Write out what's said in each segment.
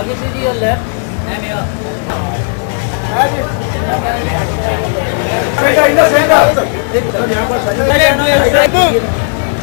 Luggage is your left and your. Center in the center. No, your right. Move.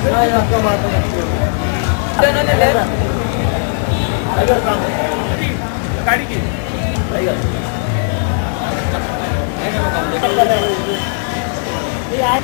No, your come on. Turn on the left. I got come. गाड़ी की ये आज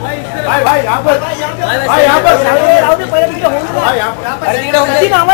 भाई भाई यहाँ पर। भाई यहाँ पर।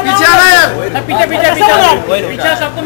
पीछे आना यार पीछे पीछे पीछे पीछे सबको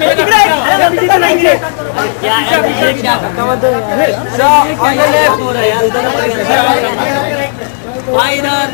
भाई इधर।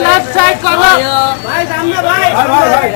लेफ़्ट साइड करो। भाई सामने भाई। भाई भाई भाई।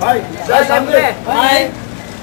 भाई भाई भाई।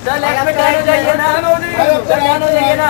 सर लेफ़्ट में टर्न हो जाइए ना सर टर्न हो जाइए ना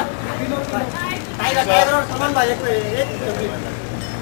टाइगर टाइगर और समन भाई एक मिनट।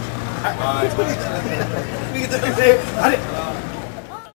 अरे